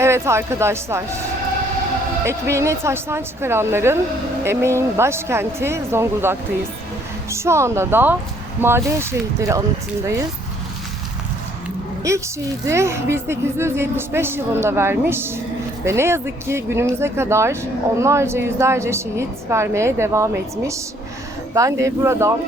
Evet arkadaşlar. Ekmeğini taştan çıkaranların emeğin başkenti Zonguldak'tayız. Şu anda da maden şehitleri anıtındayız. İlk şehidi 1875 yılında vermiş ve ne yazık ki günümüze kadar onlarca yüzlerce şehit vermeye devam etmiş. Ben de buradan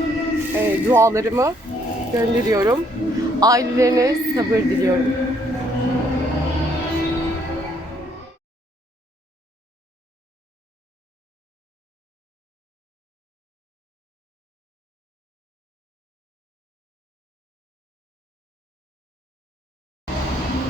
e, dualarımı gönderiyorum. Ailelerine sabır diliyorum.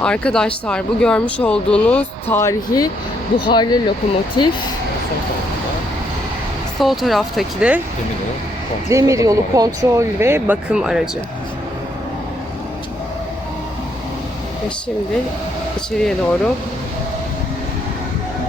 Arkadaşlar bu görmüş olduğunuz tarihi buharlı lokomotif. Sol taraftaki de demir yolu kontrol ve bakım aracı. Ve şimdi içeriye doğru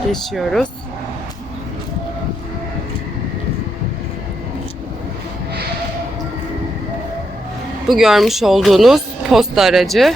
geçiyoruz. Bu görmüş olduğunuz posta aracı.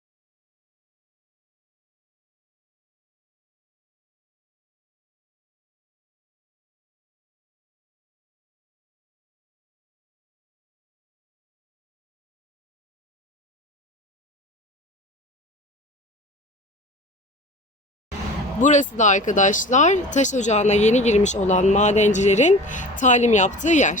Burası da arkadaşlar taş ocağına yeni girmiş olan madencilerin talim yaptığı yer.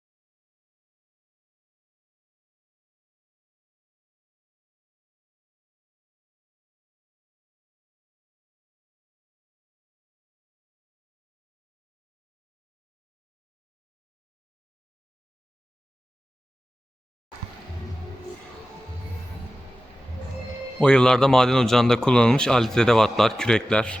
O yıllarda maden ocağında kullanılmış alet edevatlar, kürekler,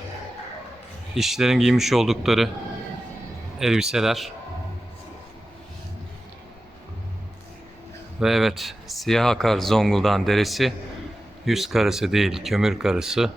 işçilerin giymiş oldukları elbiseler. Ve evet, siyah akar Zonguldak'ın deresi, yüz karısı değil kömür karısı,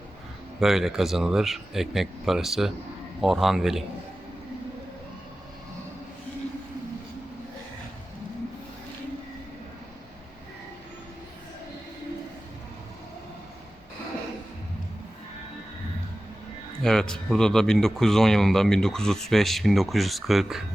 böyle kazanılır ekmek parası Orhan Veli. Evet, burada da 1910 yılında 1935, 1940,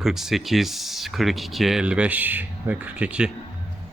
48, 42, 55 ve 42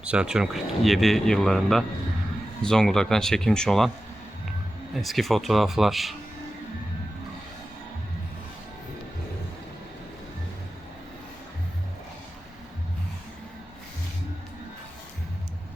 düzeltiyorum 47 yıllarında Zonguldak'tan çekilmiş olan eski fotoğraflar.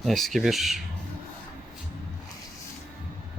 Eski bir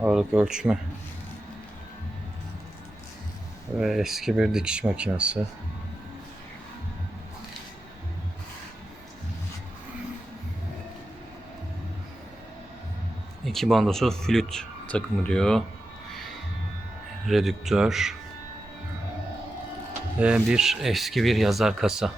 ağırlık ölçme ve eski bir dikiş makinesi. İki bandosu flüt takımı diyor. Redüktör. Ve bir eski bir yazar kasa.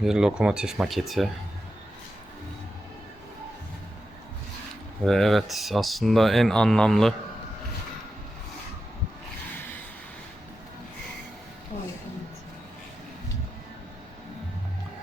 Bir lokomotif maketi. Ve evet aslında en anlamlı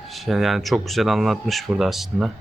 şey yani çok güzel anlatmış burada aslında.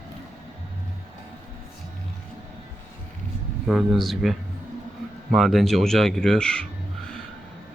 Gördüğünüz gibi madenci ocağa giriyor.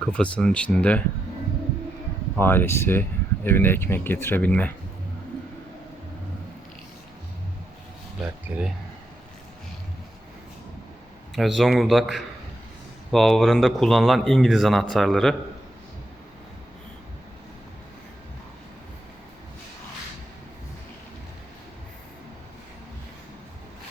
Kafasının içinde ailesi evine ekmek getirebilme dertleri. Evet, Zonguldak Vavırında kullanılan İngiliz anahtarları.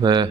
Ve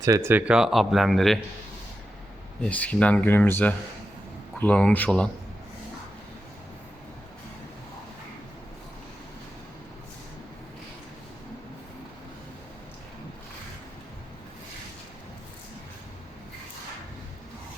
TTK amblemleri eskiden günümüze kullanılmış olan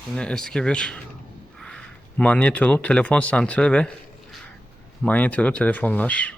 Yine eski bir manyetolu telefon santrali ve manyetolu telefonlar.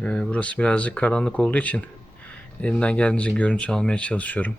Ee, burası birazcık karanlık olduğu için elimden geldiğince görüntü almaya çalışıyorum.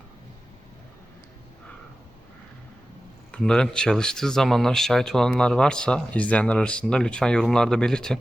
Bunların çalıştığı zamanlar şahit olanlar varsa izleyenler arasında lütfen yorumlarda belirtin.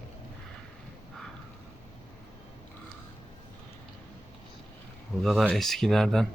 Burada da eskilerden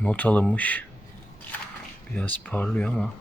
not alınmış. Biraz parlıyor ama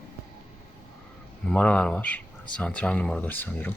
numaralar var. Santral numaraları sanıyorum.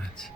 Evet.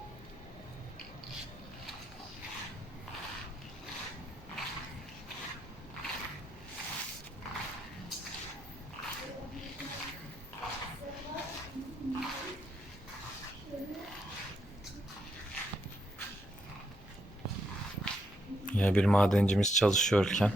Yine bir madencimiz çalışıyorken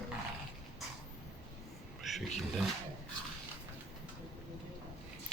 şekilde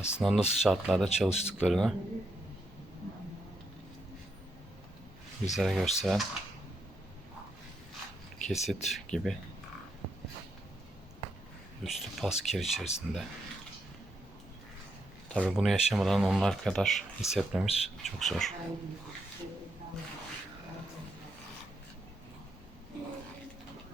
aslında nasıl şartlarda çalıştıklarını bizlere gösteren kesit gibi üstü pas kir içerisinde. Tabi bunu yaşamadan onlar kadar hissetmemiz çok zor.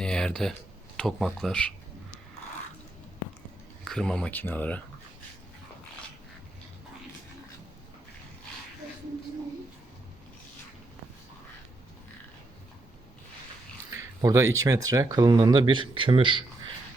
Yerde tokmaklar, kırma makineleri. Burada 2 metre kalınlığında bir kömür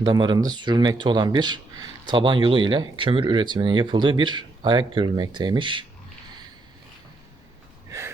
damarında sürülmekte olan bir taban yolu ile kömür üretiminin yapıldığı bir ayak görülmekteymiş.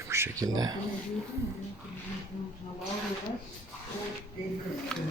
Bu şekilde.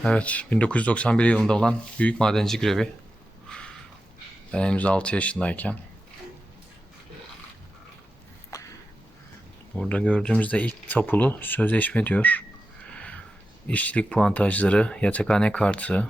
Evet, 1991 yılında olan büyük madenci grevi. Ben henüz 6 yaşındayken. Burada gördüğümüzde ilk tapulu sözleşme diyor. İşçilik puantajları, yatakhane kartı.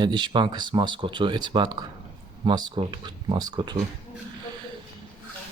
Evet, İş Bankası maskotu, Etibat maskot, maskotu,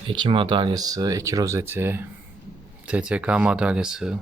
Eki madalyası, Eki rozeti, TTK madalyası,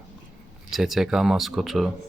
TTK maskotu,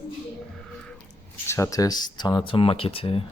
Çates tanıtım maketi,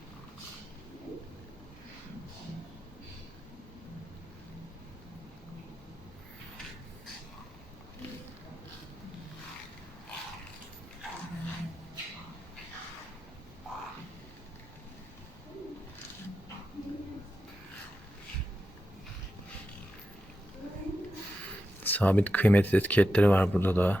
sabit kıymet etiketleri var burada da.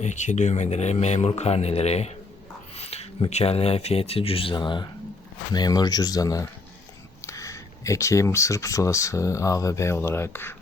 Eki düğmeleri, memur karneleri, mükellefiyeti cüzdanı, memur cüzdanı, eki mısır pusulası A ve B olarak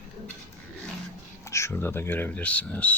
şurada da görebilirsiniz.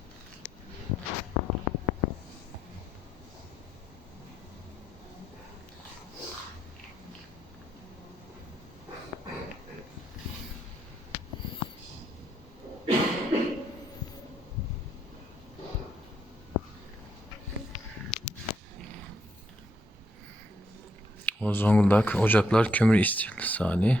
O Zonguldak Ocaklar Kömür İstisali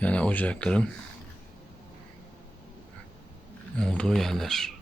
yani ocakların olduğu yerler.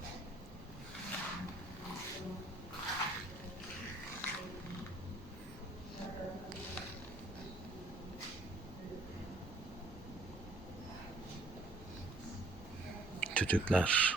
Tütükler.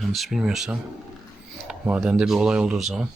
Yanlış bilmiyorsam madende bir olay olduğu zaman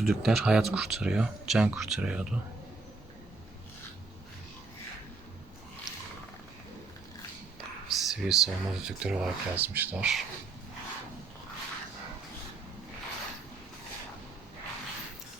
düdükler hayat kurtarıyor. Can kurtarıyordu. Sivil savunma düdükleri olarak yazmışlar.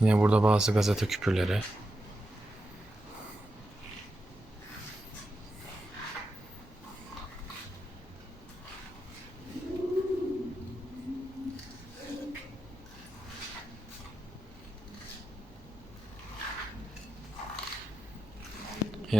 Yine burada bazı gazete küpürleri.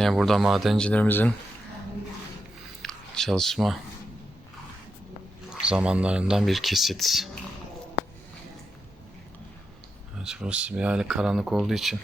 Yine burada madencilerimizin çalışma zamanlarından bir kesit. Evet burası bir hali karanlık olduğu için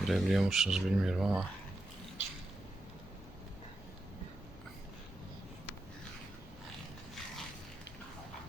görebiliyor musunuz bilmiyorum ama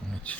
Evet.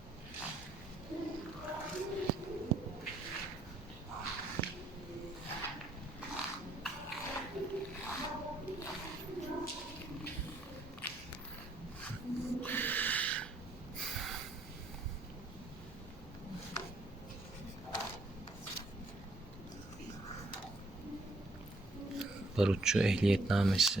Barutçu ehliyetnamesi.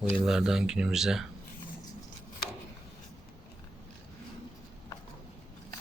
O yıllardan günümüze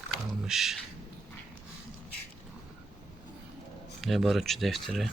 kalmış. Ve barutçu defteri.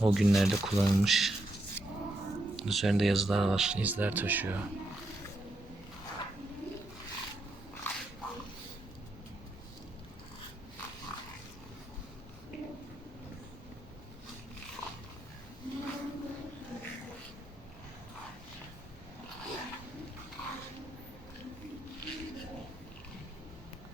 O günlerde kullanılmış. Üzerinde yazılar var, izler taşıyor.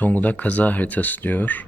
Zonguldak kaza haritası diyor.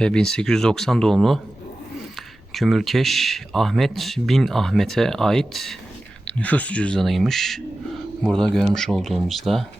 Ve 1890 doğumlu Kömürkeş Ahmet bin Ahmet'e ait nüfus cüzdanıymış. Burada görmüş olduğumuzda.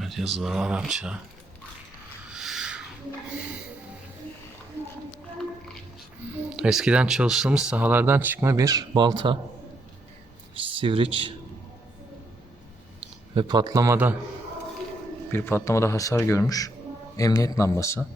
Evet yazılar Arapça. Eskiden çalıştığımız sahalardan çıkma bir balta. Sivriç. Ve patlamada bir patlamada hasar görmüş. Emniyet lambası.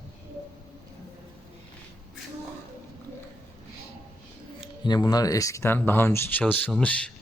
Yine bunlar eskiden daha önce çalışılmış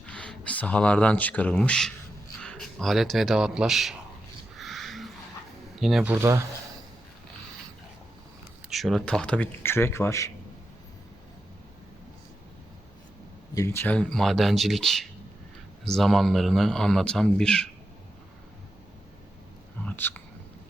sahalardan çıkarılmış alet ve edevatlar. Yine burada şöyle tahta bir kürek var. İlkel madencilik zamanlarını anlatan bir artık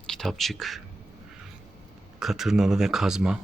kitapçık katırnalı ve kazma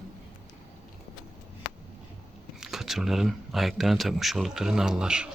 katırların ayaklarına takmış oldukları nallar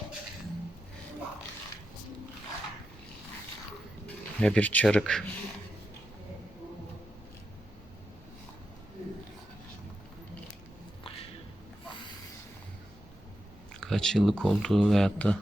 ve bir çarık kaç yıllık olduğu veyahut da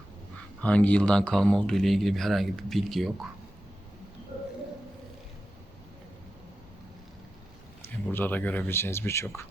hangi yıldan kalma olduğu ile ilgili bir herhangi bir bilgi yok. Burada da görebileceğiniz birçok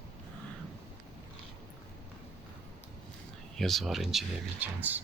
yazı var inceleyebileceğiniz.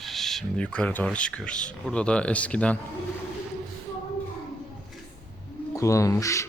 Şimdi yukarı doğru çıkıyoruz. Burada da eskiden kullanılmış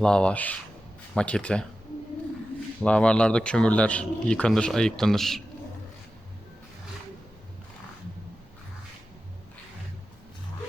lavar maketi. Lavarlarda kömürler yıkanır, ayıklanır.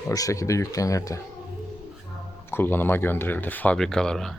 O şekilde yüklenirdi. Kullanıma gönderildi fabrikalara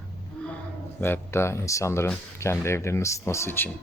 ve hatta insanların kendi evlerini ısıtması için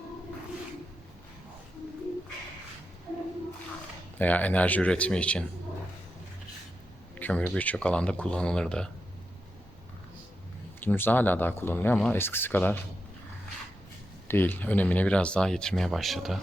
veya enerji üretimi için kömür birçok alanda kullanılırdı. Günümüzde hala daha kullanılıyor ama eskisi kadar değil. Önemini biraz daha yitirmeye başladı.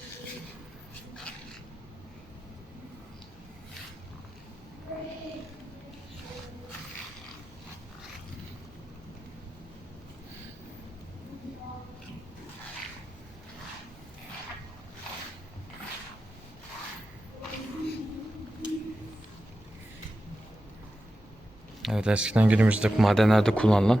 Evet eskiden günümüzde madenlerde kullanılan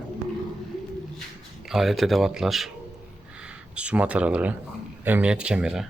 alet edevatlar, su mataraları, emniyet kemeri.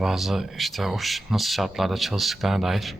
Bazı işte o nasıl şartlarda çalıştıklarına dair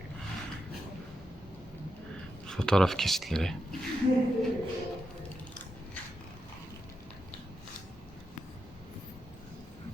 fotoğraf kesitleri.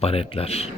Baretler.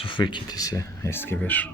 Su firketisi eski bir.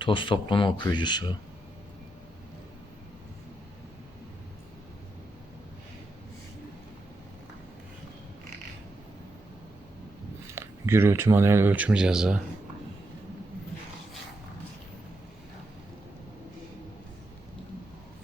Toz toplama okuyucusu. Gürültü manuel ölçüm cihazı.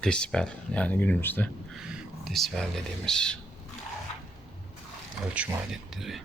Desibel yani günümüzde desibel dediğimiz ölçüm aletleri.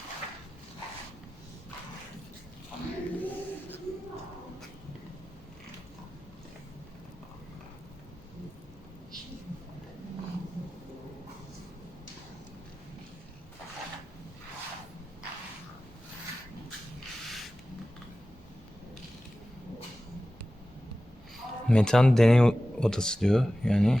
Metan deney odası diyor. Yani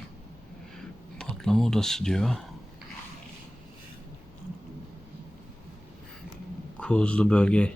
patlama odası diyor. Kozlu Bölge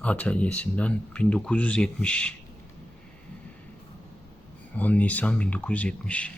Atölyesi'nden 1970 10 Nisan 1970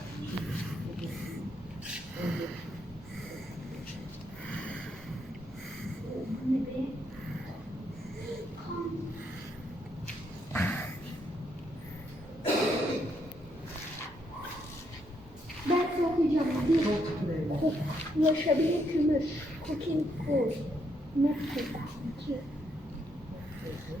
Thank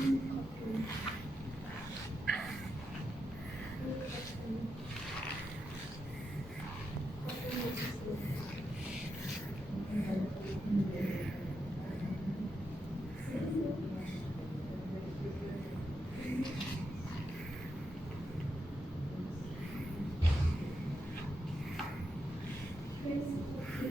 you.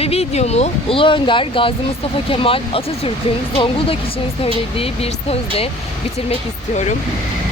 Ve videomu Ulu Önder Gazi Mustafa Kemal Atatürk'ün Zonguldak için söylediği bir sözle bitirmek istiyorum.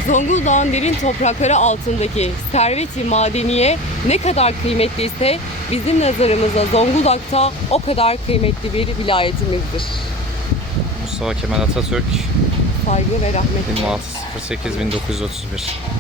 Zonguldak'ın derin toprakları altındaki serveti madeniye ne kadar kıymetliyse bizim nazarımızda Zonguldak'ta o kadar kıymetli bir vilayetimizdir. Mustafa Kemal Atatürk Saygı ve rahmetle. 26.08.1931